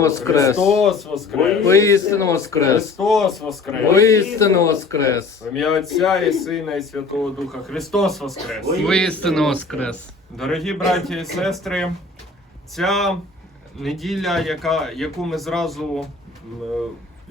Воскрес! Христос Воскрес! Воістину воскрес! Христос Воскрес! Воістину воскрес! В ім'я Отця і Сина і Святого Духа Христос Воскрес! Воістину воскрес! Дорогі браті і сестри, ця неділя, яка, яку ми зразу е,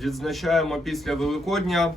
відзначаємо після Великодня,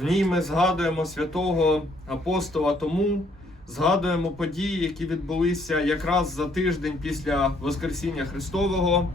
в ній ми згадуємо святого апостола тому, згадуємо події, які відбулися якраз за тиждень після Воскресіння Христового.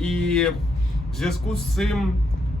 І в зв'язку з цим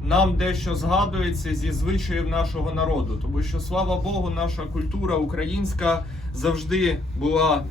нам дещо згадується зі звичаїв нашого народу, тому що слава Богу, наша культура українська завжди була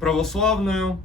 православною,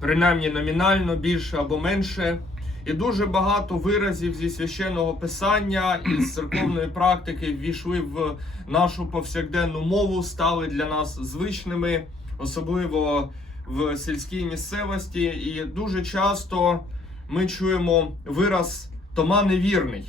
принаймні номінально більше або менше. І дуже багато виразів зі священного писання і з церковної практики ввійшли в нашу повсякденну мову, стали для нас звичними, особливо в сільській місцевості. І дуже часто ми чуємо вираз Тома невірний.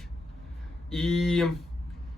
І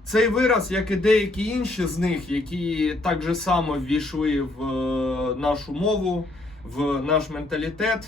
цей вираз, як і деякі інші з них, які так же само ввійшли в е, нашу мову, в наш менталітет.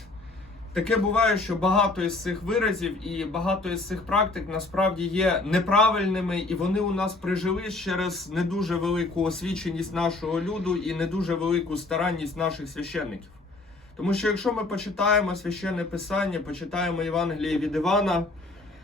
Таке буває, що багато із цих виразів і багато із цих практик насправді є неправильними, і вони у нас прижились через не дуже велику освіченість нашого люду і не дуже велику старанність наших священників. Тому що якщо ми почитаємо священне писання, почитаємо Євангеліє від Івана,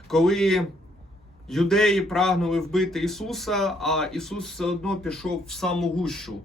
коли юдеї прагнули вбити Ісуса, а Ісус все одно пішов в саму гущу.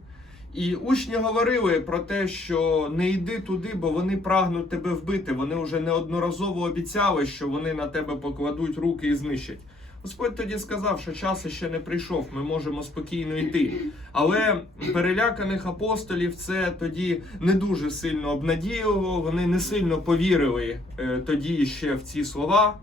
І учні говорили про те, що не йди туди, бо вони прагнуть тебе вбити. Вони вже неодноразово обіцяли, що вони на тебе покладуть руки і знищать. Господь тоді сказав, що час ще не прийшов, ми можемо спокійно йти. Але переляканих апостолів це тоді не дуже сильно обнадіювало. Вони не сильно повірили е, тоді ще в ці слова.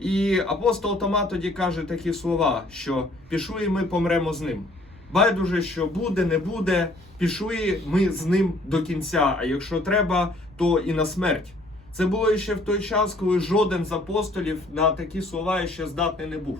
І апостол Тома тоді каже такі слова, що пішли, і ми помремо з ним. Байдуже, що буде, не буде, пішли ми з ним до кінця. А якщо треба, то і на смерть. Це було ще в той час, коли жоден з апостолів на такі слова ще здатний не був.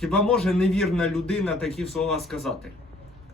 Хіба може невірна людина такі слова сказати?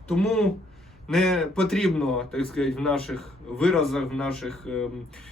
Тому не потрібно, так сказати, в наших виразах, в наших ем,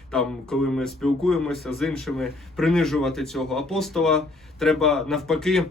там, коли ми спілкуємося з іншими, принижувати цього апостола. Треба навпаки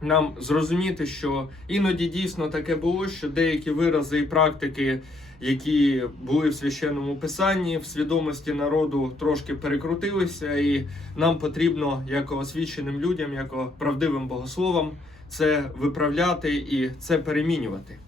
нам зрозуміти, що іноді дійсно таке було, що деякі вирази і практики, які були в священному писанні, в свідомості народу трошки перекрутилися, і нам потрібно, як освіченим людям, як правдивим богословам, це виправляти і це перемінювати.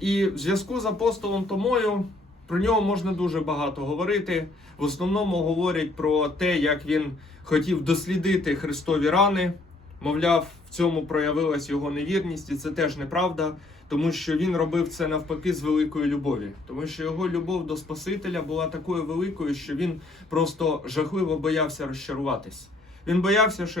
І в зв'язку з апостолом Томою про нього можна дуже багато говорити. В основному говорять про те, як він хотів дослідити Христові рани. Мовляв, в цьому проявилась його невірність, і це теж неправда, тому що він робив це навпаки з великої любові, тому що його любов до Спасителя була такою великою, що він просто жахливо боявся розчаруватись. Він боявся, що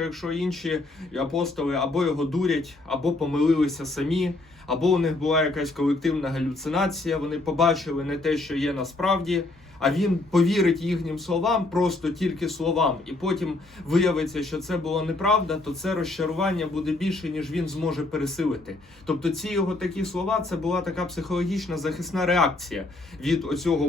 якщо інші апостоли або його дурять, або помилилися самі, або у них була якась колективна галюцинація, вони побачили не те, що є насправді. А він повірить їхнім словам, просто тільки словам, і потім виявиться, що це було неправда, то це розчарування буде більше, ніж він зможе пересилити. Тобто, ці його такі слова це була така психологічна захисна реакція від оцього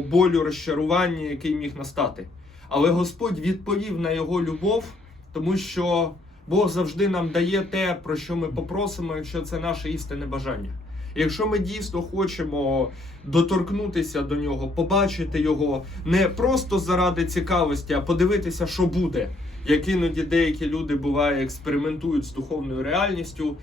болю розчарування, який міг настати. Але Господь відповів на його любов, тому що Бог завжди нам дає те, про що ми попросимо, якщо це наше істинне бажання. Якщо ми дійсно хочемо доторкнутися до нього, побачити його не просто заради цікавості, а подивитися, що буде. Як іноді деякі люди буває експериментують з духовною реальністю,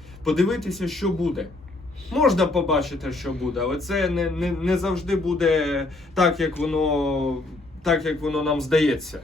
подивитися, що буде. Можна побачити, що буде, але це не, не, не завжди буде так, як воно, так, як воно нам здається.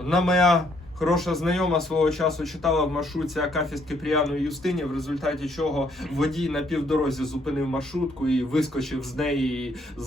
Одна моя хороша знайома свого часу читала в маршрутці Акафіст Кипріану Юстині, в результаті чого водій на півдорозі зупинив маршрутку і вискочив з неї з,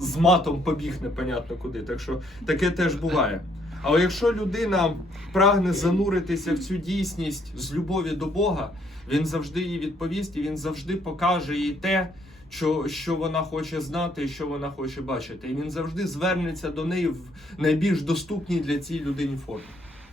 з матом побіг непонятно куди. Так що таке теж буває. Але якщо людина прагне зануритися в цю дійсність з любові до Бога, він завжди їй відповість і він завжди покаже їй те, що, що вона хоче знати що вона хоче бачити. І він завжди звернеться до неї в найбільш доступній для цієї людині формі.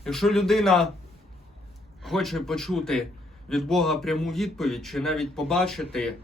Якщо людина хоче почути від Бога пряму відповідь, чи навіть побачити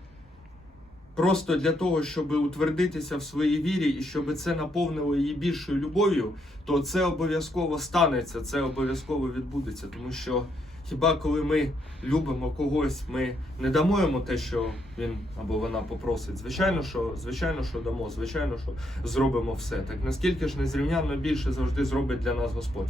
просто для того, щоб утвердитися в своїй вірі і щоб це наповнило її більшою любов'ю, то це обов'язково станеться, це обов'язково відбудеться. Тому що хіба коли ми любимо когось, ми не дамо йому те, що він або вона попросить. Звичайно, що звичайно, що дамо, звичайно, що зробимо все. Так наскільки ж незрівнянно більше завжди зробить для нас Господь.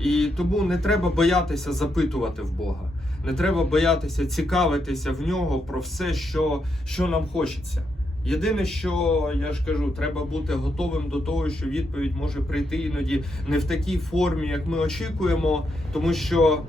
І тому не треба боятися запитувати в Бога. Не треба боятися цікавитися в нього про все, що, що нам хочеться. Єдине, що я ж кажу, треба бути готовим до того, що відповідь може прийти іноді не в такій формі, як ми очікуємо, тому що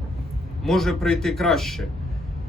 може прийти краще,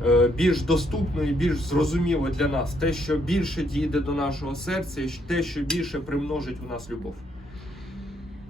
е, більш доступно і більш зрозуміло для нас. Те, що більше дійде до нашого серця, і те, що більше примножить у нас любов.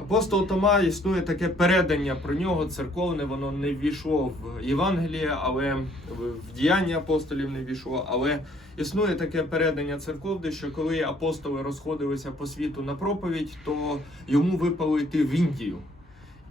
Апостол Тома існує таке передання про нього церковне, воно не ввійшло в Євангеліє, але в- діяння апостолів не ввійшло. Але існує таке передання церковне, що коли апостоли розходилися по світу на проповідь, то йому випало йти в Індію.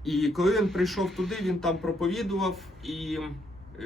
І коли він прийшов туди, він там проповідував і.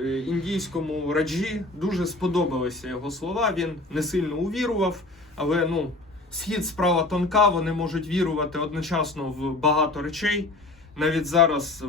е, Індійському раджі дуже сподобалися його слова. Він не сильно увірував, але ну, схід справа тонка, вони можуть вірувати одночасно в багато речей. Навіть зараз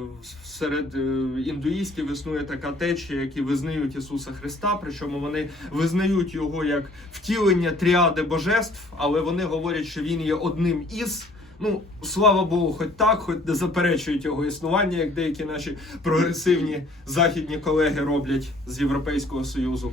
серед е, індуїстів існує така течія, які визнають Ісуса Христа, причому вони визнають його як втілення тріади божеств, але вони говорять, що він є одним із. Ну, слава Богу, хоч так, хоч не заперечують його існування, як деякі наші прогресивні західні колеги роблять з Європейського Союзу.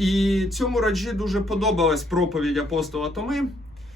І цьому раджі дуже подобалась проповідь апостола Томи.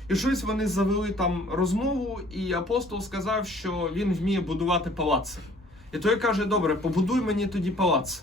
І щось вони завели там розмову, і апостол сказав, що він вміє будувати палаци. І той каже: Добре, побудуй мені тоді палац.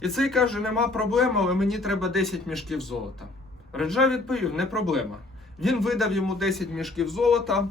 І цей каже: нема проблем, але мені треба 10 мішків золота. Раджа відповів: не проблема. Він видав йому 10 мішків золота.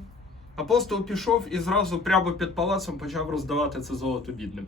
Апостол пішов і зразу прямо під палацом почав роздавати це золото бідним.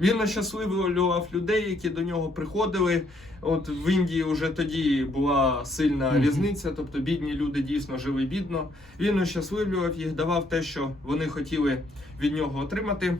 Він ощасливлював людей, які до нього приходили. От в Індії вже тоді була сильна Мгм. різниця, тобто бідні люди дійсно жили бідно. Він ощасливлював їх, давав те, що вони хотіли від нього отримати.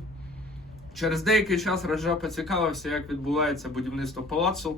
Через деякий час Раджа поцікавився, як відбувається будівництво палацу.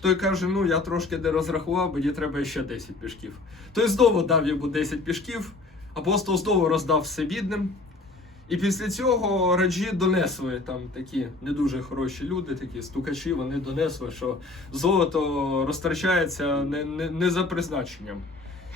Той каже: ну я трошки не розрахував, мені треба ще 10 пішків. Той знову дав йому 10 пішків, апостол знову роздав все бідним. І після цього раджі донесли там такі не дуже хороші люди, такі стукачі, вони донесли, що золото розтрачається не, не, не за призначенням.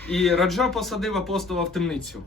І раджа посадив апостола в темницю.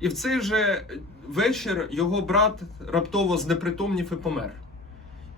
І в цей же вечір його брат раптово знепритомнів і помер.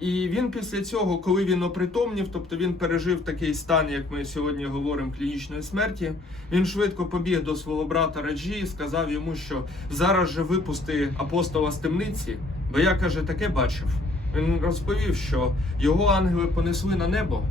І він після цього, коли він опритомнів, тобто він пережив такий стан, як ми сьогодні говоримо, клінічної смерті, він швидко побіг до свого брата Раджі і сказав йому, що зараз же випусти апостола з темниці, бо я каже, таке бачив. Він розповів, що його ангели понесли на небо,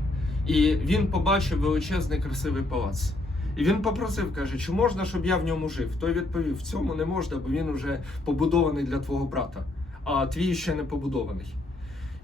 і він побачив величезний красивий палац. І він попросив, каже, чи можна, щоб я в ньому жив? Той відповів: в цьому не можна, бо він вже побудований для твого брата, а твій ще не побудований.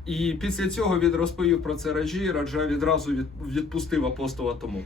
І після цього він розповів про це раджі, і раджа відразу відпустив апостола тому.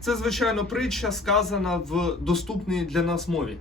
Це, звичайно, притча сказана в доступній для нас мові.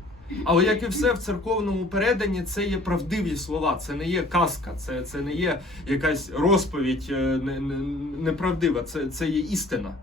Але як і все в церковному переданні, це є правдиві слова, це не є казка, це, це не є якась розповідь е, не- не- неправдива, це, це є істина.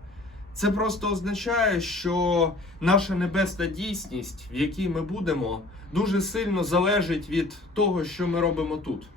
Це просто означає, що наша небесна дійсність, в якій ми будемо, дуже сильно залежить від того, що ми робимо тут.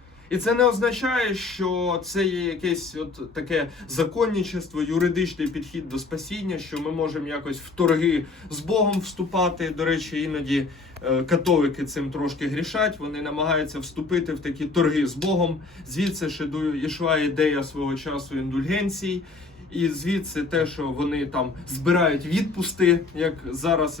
І це не означає, що це є якесь от таке законничество, юридичний підхід до спасіння, що ми можемо якось в торги з Богом вступати. До речі, іноді е, католики цим трошки грішать. Вони намагаються вступити в такі торги з Богом. Звідси ще йшла ідея свого часу індульгенцій. І звідси те, що вони там збирають відпусти, як зараз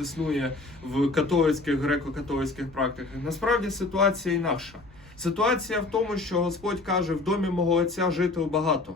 існує в католицьких, греко-католицьких практиках. Насправді ситуація інакша. Ситуація в тому, що Господь каже: в домі мого отця жителів багато.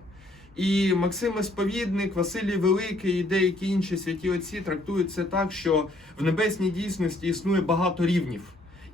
І Максим Сповідник, Василій Великий і деякі інші святі отці трактують це так, що в небесній дійсності існує багато рівнів.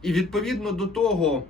І відповідно до того,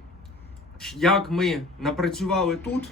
як ми напрацювали тут,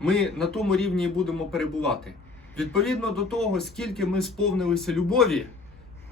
ми на тому рівні і будемо перебувати. Відповідно до того, скільки ми сповнилися любові,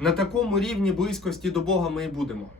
на такому рівні близькості до Бога ми і будемо.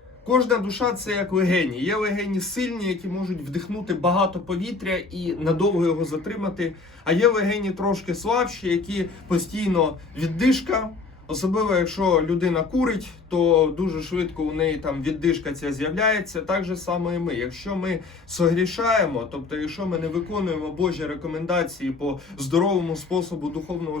Кожна душа це як легені. Є легені сильні, які можуть вдихнути багато повітря і надовго його затримати. А є легені трошки слабші, які постійно віддишка, Особливо, якщо людина курить, то дуже швидко у неї там віддишка ця з'являється. Так же само і ми. Якщо ми согрішаємо, тобто, якщо ми не виконуємо Божі рекомендації по здоровому способу духовного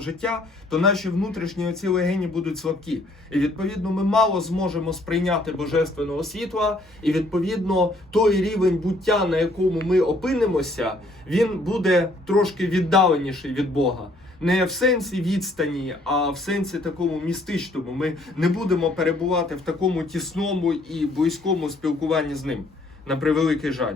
життя, то наші внутрішні оці легені будуть слабкі. І відповідно ми мало зможемо сприйняти божественного світла, і відповідно той рівень буття, на якому ми опинимося, він буде трошки віддаленіший від Бога. Не в сенсі відстані, а в сенсі такому містичному. Ми не будемо перебувати в такому тісному і близькому спілкуванні з ним, на превеликий жаль.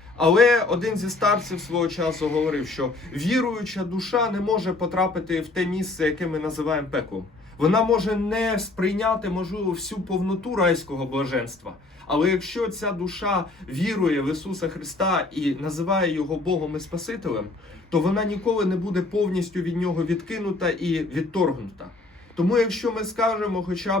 Але один зі старців свого часу говорив, що віруюча душа не може потрапити в те місце, яке ми називаємо пеклом. Вона може не сприйняти, можливо, всю повноту райського блаженства. Але якщо ця душа вірує в Ісуса Христа і називає його Богом і Спасителем, то вона ніколи не буде повністю від нього відкинута і відторгнута. Тому, якщо ми скажемо хоча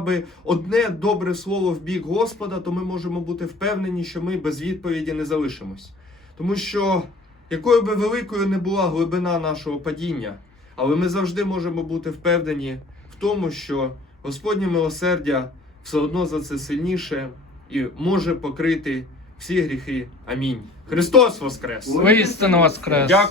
б одне добре слово в бік Господа, то ми можемо бути впевнені, що ми без відповіді не залишимось. Тому що якою би великою не була глибина нашого падіння, але ми завжди можемо бути впевнені в тому, що Господнє милосердя все одно за це сильніше і може покрити всі гріхи. Амінь. Христос Воскрес! Воістину воскрес. Дякую.